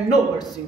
no mercy.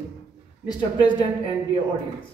Mr. President and dear audience,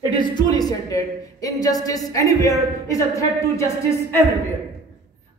it is truly said that injustice anywhere is a threat to justice everywhere.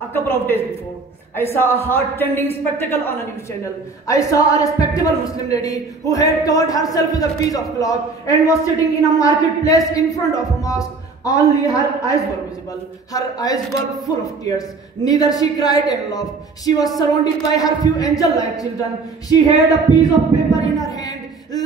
A couple of days before, I saw a heart-tending spectacle on a news channel. I saw a respectable Muslim lady who had covered herself with a piece of cloth and was sitting in a marketplace in front of a mosque. Only her eyes were visible. Her eyes were full of tears. Neither she cried and laughed. She was surrounded by her few angel-like children. She had a piece of paper in her hand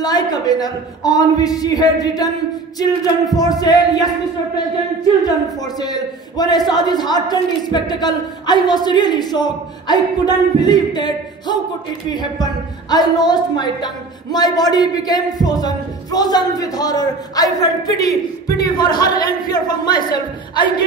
like a banner on which she had written children for sale. Yes mr president children for sale. When i saw this heart-rending spectacle i was really shocked. I couldn't believe that. How could it be happen? I lost my tongue. My body became frozen frozen with horror. I felt pity pity for her and fear for myself. I but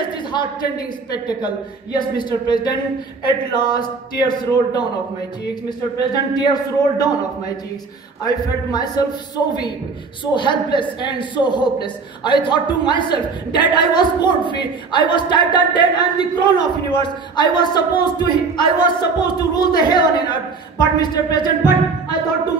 couldn't this heart-rending spectacle yes mr president at last tears rolled down off my cheeks mr president tears rolled down off my cheeks. I felt myself so weak, so helpless, and so hopeless. I thought to myself that I was born free. I was tied that dead and the crown of universe. I was supposed to I was supposed to rule the heaven and earth. But Mr. President, but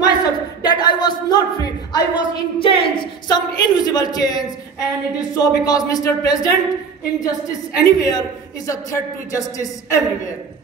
myself that I was not free. I was in chains, some invisible chains. And it is so because Mr. President, injustice anywhere is a threat to justice everywhere.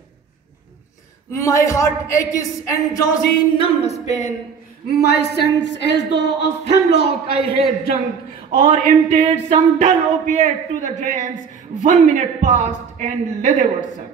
My heart aches and draws drowsy numbness pain. My sense as though of hemlock I had drunk, or emptied some dull opiate to the drains. One minute passed and leather sir.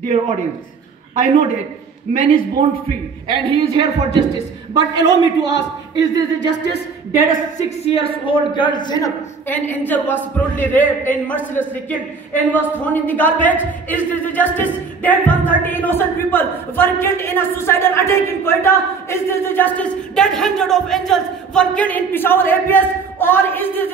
Dear audience, I know that Man is born free and he is here for justice. But allow me to ask, is this the justice that a six years old girl Zainab, an angel was brutally raped and mercilessly killed and was thrown in the garbage? Is this the justice that 130 innocent people were killed in a suicidal attack in Quetta? Is this the justice that hundreds of angels were killed in Peshawar APS? Or is this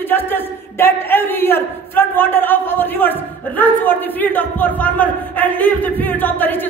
the justice that every year flood water of our rivers runs over the field of poor farmer and leaves the fields of the rich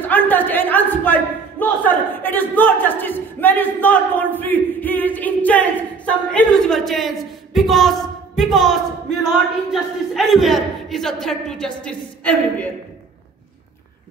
and? No, sir, it is not justice. Man is not born free. He is in chains, some invisible chains, because because we Lord injustice anywhere is a threat to justice everywhere.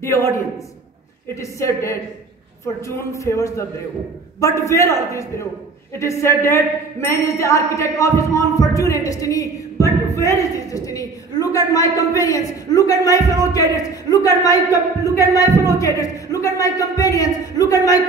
Dear audience, it is said that fortune favors the brave. But where are these brave? It is said that man is the architect of his own fortune and destiny. But where is this destiny? Look at my companions. Look at my fellow cadets. Look at my look at my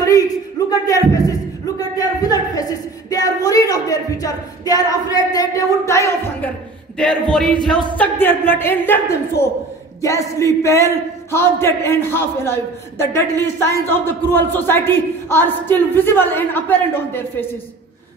colleagues. Look at their faces. Look at their withered faces. They are worried of their future. They are afraid that they would die of hunger. Their worries have sucked their blood and left them so ghastly pale, half dead and half alive. The deadly signs of the cruel society are still visible and apparent on their faces.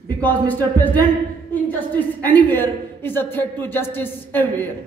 Because, Mr. President, injustice anywhere is a threat to justice everywhere.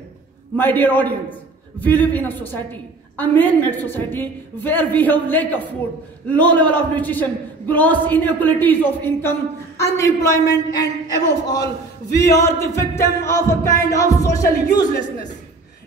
My dear audience, we live in a society, a man-made society, where we have lack of food, low level of nutrition, gross inequalities of income, unemployment, and above all, we are the victim of a kind of social uselessness.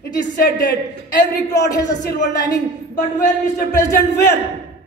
It is said that every cloud has a silver lining, but where, Mr. President, where?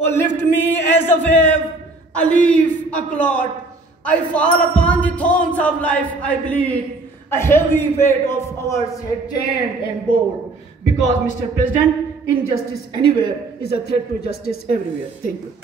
Oh, lift me as a wave, a leaf, a cloud. I fall upon the thorns of life, I bleed. A heavy weight of hours had chained and bold. Because, Mr. President, injustice anywhere is a threat to justice everywhere. Thank you.